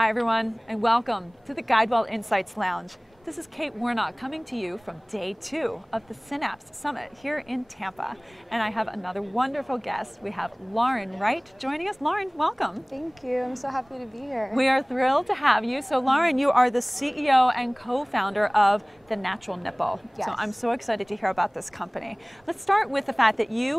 Hi, everyone, and welcome to the GuideWell Insights Lounge. This is Kate Warnock coming to you from day two of the Synapse Summit here in Tampa. And I have another wonderful guest. We have Lauren Wright joining us. Lauren, welcome. Thank you. I'm so happy to be here. We are thrilled to have you. So, Lauren, you are the CEO and co founder of The Natural Nipple. Yes. So, I'm so excited to hear about this company. Let's start with the fact that you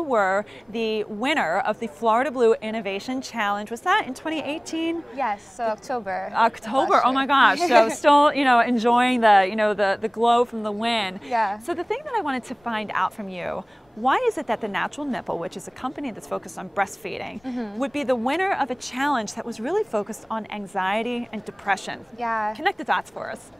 were the winner of the Florida Blue Innovation Challenge. Was that in 2018? Yes, so October. October. Oh my gosh. So still, you know, enjoying the, you know, the the glow from the win. Yeah. So the thing that I wanted to find out from you, why is it that the Natural Nipple, which is a company that's focused on breastfeeding, Mm-hmm. would be the winner of a challenge that was really focused on anxiety and depression? Yeah. Connect the dots for us.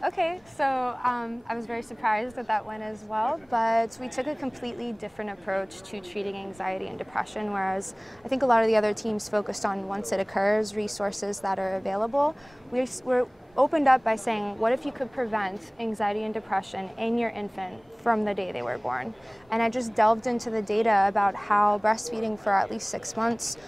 Okay, so um, I was very surprised at that win as well, but we took a completely different approach to treating anxiety and depression, whereas I think a lot of the other teams focused on once it occurs, resources that are available. We were opened up by saying, what if you could prevent anxiety and depression in your infant from the day they were born? And I just delved into the data about how breastfeeding for at least six months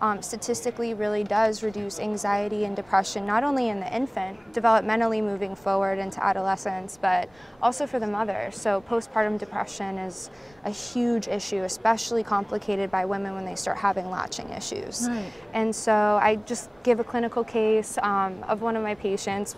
um, statistically really does reduce anxiety and depression, not only in the infant, developmentally moving forward into adolescence, but also for the mother. So postpartum depression is a huge issue, especially complicated by women when they start having latching issues. Right. And so I just give a clinical case um, of one of my patients,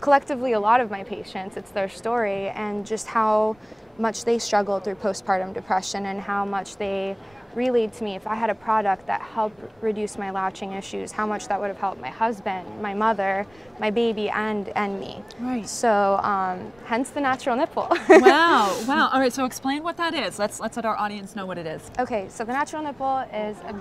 collectively a lot of my patients, it's their story, and just how much they struggle through postpartum depression and how much they relayed to me if I had a product that helped reduce my latching issues, how much that would have helped my husband, my mother, my baby, and and me. Right. So, um, hence the natural nipple. wow. Wow. All right. So explain what that is. Let's let's let our audience know what it is. Okay, so the natural nipple is a,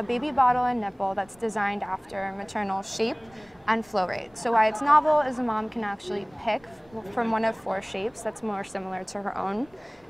a baby bottle and nipple that's designed after maternal shape and flow rate. So why it's novel is a mom can actually pick from one of four shapes that's more similar to her own.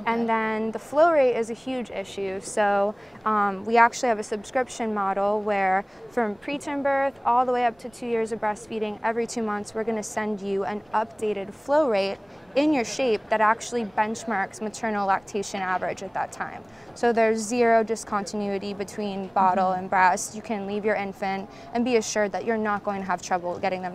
And then the flow rate is a huge issue. So um, we actually have a subscription model where from preterm birth all the way up to two years of breastfeeding, every two months we're gonna send you an updated flow rate in your shape that actually benchmarks maternal lactation average at that time. So there's zero discontinuity between bottle and breast. You can leave your infant and be assured that you're not going to have trouble getting them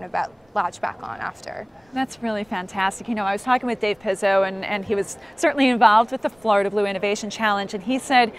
to latch back on after. That's really fantastic. You know, I was talking with Dave Pizzo, and, and he was certainly involved with the Florida Blue Innovation Challenge, and he said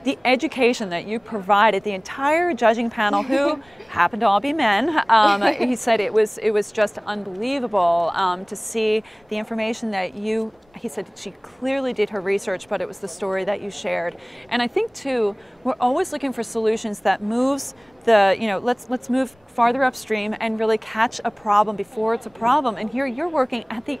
the education that you provided the entire judging panel, who happened to all be men, um, he said it was it was just unbelievable um, to see the information that you. He said she clearly did her research, but it was the story that you shared. And I think too, we're always looking for solutions that moves the you know let's let's move farther upstream and really catch a problem before it's a problem. And here you're working at the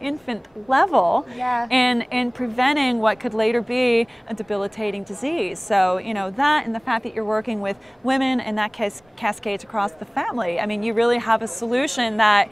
infant level Yeah. and and preventing what could later be a debilitating disease. So you know that and the fact that you're working with women and that cas- cascades across the family. I mean you really have a solution that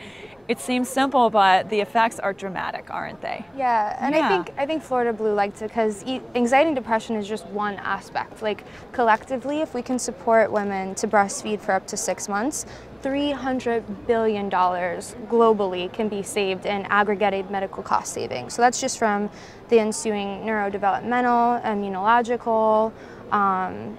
it seems simple but the effects are dramatic aren't they Yeah, and Yeah. I think I think Florida Blue liked it because anxiety and depression is just one aspect. Like collectively, if we can support women to breastfeed for up to six months, three hundred billion dollars globally can be saved in aggregated medical cost savings. So that's just from the ensuing neurodevelopmental, immunological. Um,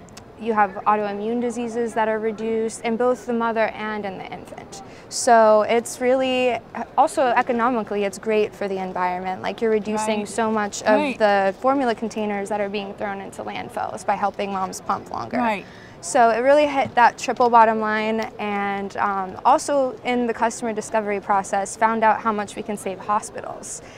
you have autoimmune diseases that are reduced in both the mother and in the infant. So it's really also economically it's great for the environment. Like you're reducing Right. so much of Right. the formula containers that are being thrown into landfills by helping moms pump longer. Right. So it really hit that triple bottom line, and um, also in the customer discovery process, found out how much we can save hospitals.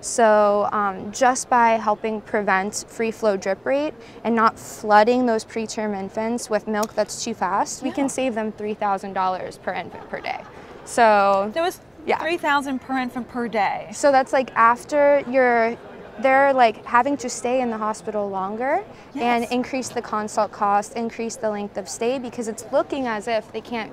So um, just by helping prevent free flow drip rate and not flooding those preterm infants with milk that's too fast, we can save them three thousand dollars per infant per day. So there was Yeah. 3000 per infant per day so that's like after you're they're like having to stay in the hospital longer and increase the consult cost, increase the length of stay because it's looking as if they can't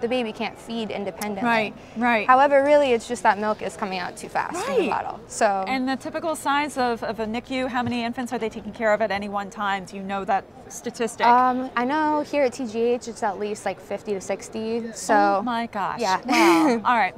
the baby can't feed independently. Right, right. However, really it's just that milk is coming out too fast in the bottle. So And the typical size of, of a NICU, how many infants are they taking care of at any one time? Do you know that statistic? um, I know here at TGH it's at least like 50 to 60. So oh my gosh. Yeah. Wow. All right.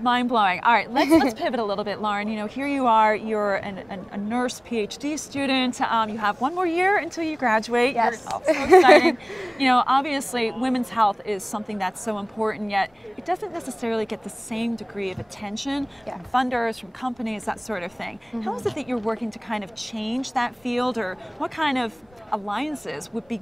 Mind blowing. All right, let's let's pivot a little bit, Lauren. You know, here you are. You're an, an, a nurse PhD student. Um, you have one more year until you graduate. Yes. Oh, so exciting. you know, obviously, women's health is something that's so important. Yet it doesn't necessarily get the same degree of attention Yeah. from funders, from companies, that sort of thing. How is it that you're working to kind of change that field, or what kind of alliances would be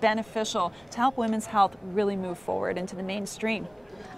beneficial to help women's health really move forward into the mainstream?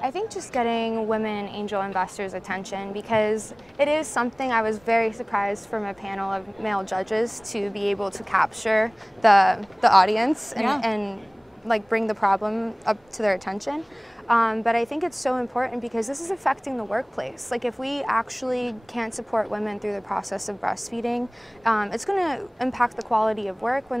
I think just getting women angel investors' attention because it is something I was very surprised from a panel of male judges to be able to capture the the audience and, Yeah. and like bring the problem up to their attention. Um, but I think it's so important because this is affecting the workplace. Like if we actually can't support women through the process of breastfeeding, um, it's going to impact the quality of work when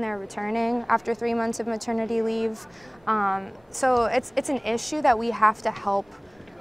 they're returning after three months of maternity leave. Um, so it's it's an issue that we have to help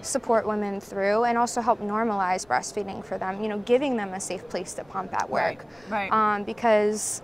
support women through and also help normalize breastfeeding for them. You know, giving them a safe place to pump at Right, work. right. Um, because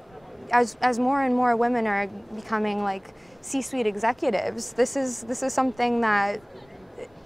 as as more and more women are becoming like C-suite executives, this is this is something that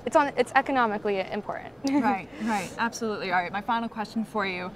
it's on it's economically important. right, right, absolutely. All right, my final question for you.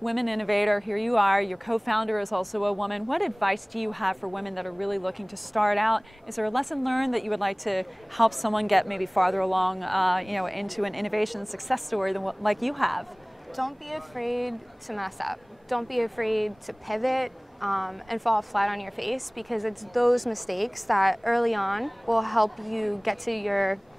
Women innovator, here you are. Your co founder is also a woman. What advice do you have for women that are really looking to start out? Is there a lesson learned that you would like to help someone get maybe farther along, uh, you know, into an innovation success story than what, like you have? Don't be afraid to mess up. Don't be afraid to pivot um, and fall flat on your face because it's those mistakes that early on will help you get to your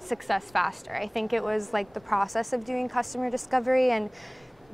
success faster. I think it was like the process of doing customer discovery and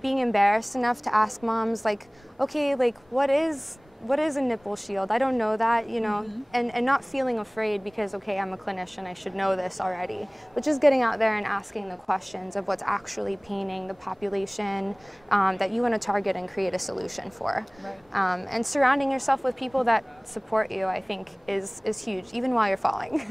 being embarrassed enough to ask moms like, okay, like what is what is a nipple shield? I don't know that, you know, and, and not feeling afraid because, okay, I'm a clinician, I should know this already, but just getting out there and asking the questions of what's actually paining the population um, that you want to target and create a solution for. Right. Um, and surrounding yourself with people that support you, I think, is, is huge, even while you're falling.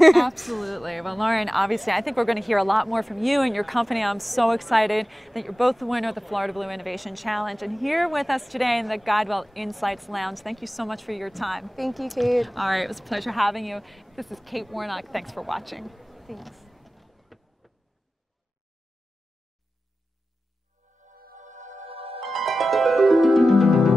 Absolutely. Well, Lauren, obviously, I think we're going to hear a lot more from you and your company. I'm so excited that you're both the winner of the Florida Blue Innovation Challenge and here with us today in the Guidewell Insights Lounge. Thank you so much for your time. Thank you, Kate. All right, it was a pleasure having you. This is Kate Warnock. Thanks for watching. Thanks.